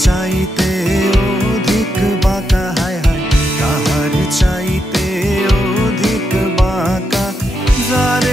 চাইতে অধিক বাঁকা হায় হায় তাহার চাইতে অধিক বাঁকা যার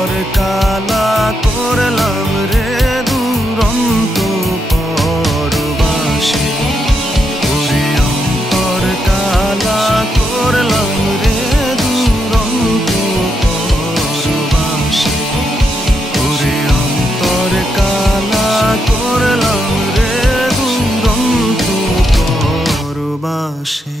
আসে